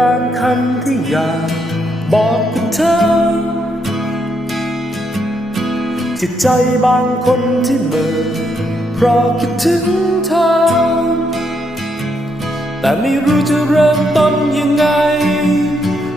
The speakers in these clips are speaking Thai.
บางคำที่อยากบอกกับเธอ จิตใจบางคนที่เมื่อเพราะคิดถึงเธอ แต่ไม่รู้จะเริ่มต้นยังไง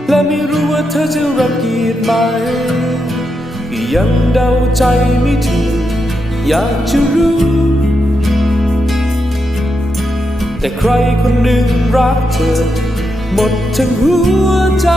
และไม่รู้ว่าเธอจะรังเกียจไหม ยังเดาใจไม่ถูกอยากจะรู้ แต่ใครคนหนึ่งรักเธอ หมดทั้งหัวใจ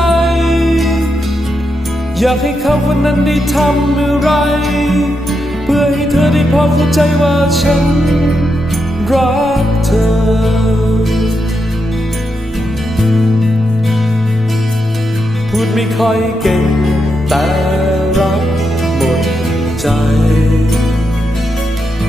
อยากให้เขาคนนั้นได้ทำอะไร เพื่อให้เธอได้พอเข้าใจว่าฉันรักเธอพูดไม่ค่อยเก่ง แต่รักหมดใจ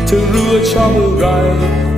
เธอรู้ว่าชอบอะไร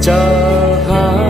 จะหา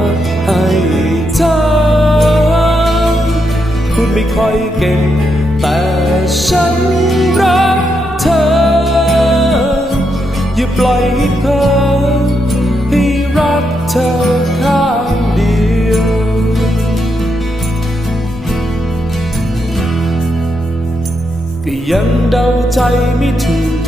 ใจไม่ถูก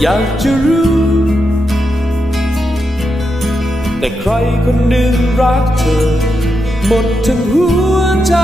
อยากจะรู้ แต่ใครคนหนึ่งรักเธอ หมดทั้งหัวใจ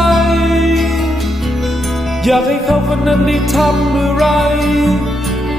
อยากให้เขาคนนั้นได้ทำอะไร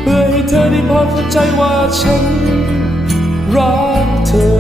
เพื่อให้เธอได้พอเข้าใจว่าฉันรักเธอ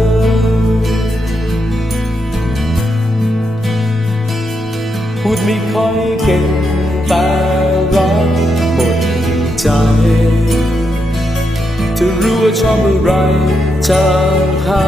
พูดไม่ค่อยเก่งแต่ ใจ เธอรู้ว่าชอบอะไรจะหา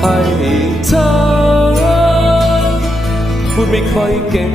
ให้เธอ พูดไม่ค่อยเก่ง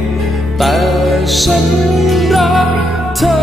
แต่ฉันรักเธอ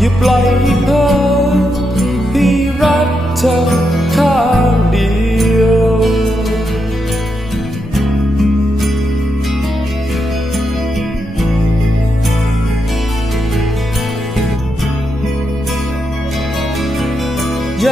อย่าปล่อยให้เพ้อ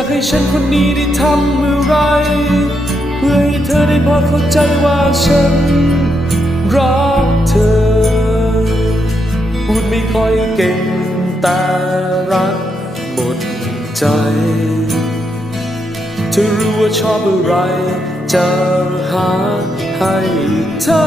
ากให้ฉันคนนี้ได้ทำอะไร เพื่อให้เธอได้พอเข้าใจว่าฉันรักเธอ พูดไม่ค่อยเก่งแต่รักหมดใจ เธอรู้ว่าชอบอะไร จะหาให้เธอ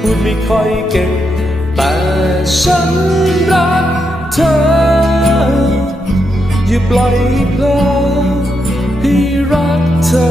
พูดไม่ค่อยเก่งแต่ฉันรักเธอ อย่าปล่อยเพลอให้รักเธอ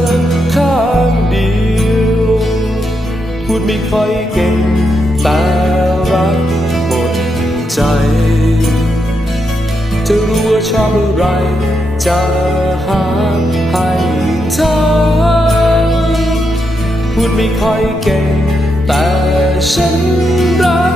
ข้างเดียว พูดไม่ค่อยเก่งแต่รักหมดใจเธอรู้ว่าชอบอะไร จะหาให้เธอ พูดไม่ค่อยเก่ง แต่ฉันรัก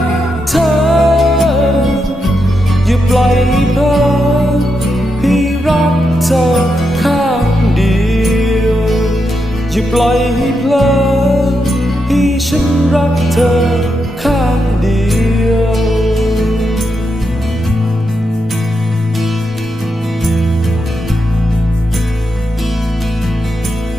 เธอ อย่าปล่อยเพลอ อย่าปล่อยให้เพลอให้ฉันรักเธอ